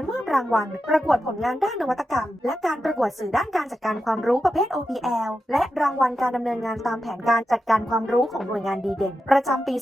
การมอบรางวัล ประกวดผลงานด้านนวัตกรรม และการประกวดสื่อด้านการจัดการความรู้ประเภท OPL และรางวัลการดำเนินงานตามแผนการจัดการความรู้ของหน่วยงานดีเด่น ประจำปี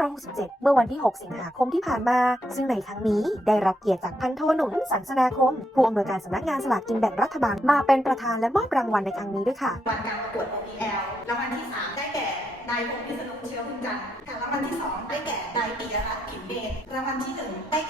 2567 เมื่อวันที่ 6 สิงหาคมที่ผ่านมา ซึ่งในครั้งนี้ได้รับเกียรติจากพันโทหนุนสังสนาคม ผู้อำนวยการสำนักงานสลากกินแบ่งรัฐบาลมาเป็นประธานและมอบรางวัลในครั้งนี้ด้วยค่ะรางวัลการประกวด OPL รางวัลที่ 3 ได้แก่นายพงษ์พิษณุเชื้อคุณจันทร์รางวัลที่ 2 ได้แก่นายปิยรัตน์ขิมเดชรางวัลที่ 1 ได้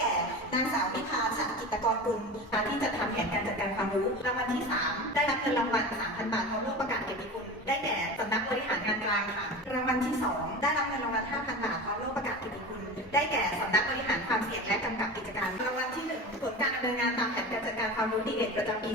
กิตกรกุลค่ะที่จะทำแผนการจัดการความรู้รางวัลที่ 3 ได้รับเงินรางวัล3,000 บาทพร้อมร่วมประกาศเกียรติคุณ ได้แก่สำนักบริหารงานกลางค่ะ รางวัลที่ 2 ได้รับเงินรางวัล5,000 บาทพร้อมร่วมประกาศเกียรติคุณ ได้แก่สำนักบริหารความเสี่ยงและกำกับกิจการรางวัลที่ 1 ผลการดำเนินงานตามแผนการจัดการความรู้ดีเด่นประจำปี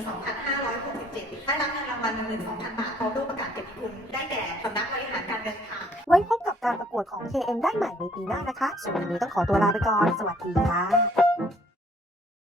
2567 ได้รับเงินรางวัล12,000 บาทพร้อมร่วมประกาศเกียรติคุณ ได้แก่สำนักบริหารการเงินค่ะ ไว้พบกับการประกวดของ KM ได้ใหม่ในปีหน้านะคะส่วนวันนี้ต้องขอตัวลาไปก่อน สวัสดีค่ะ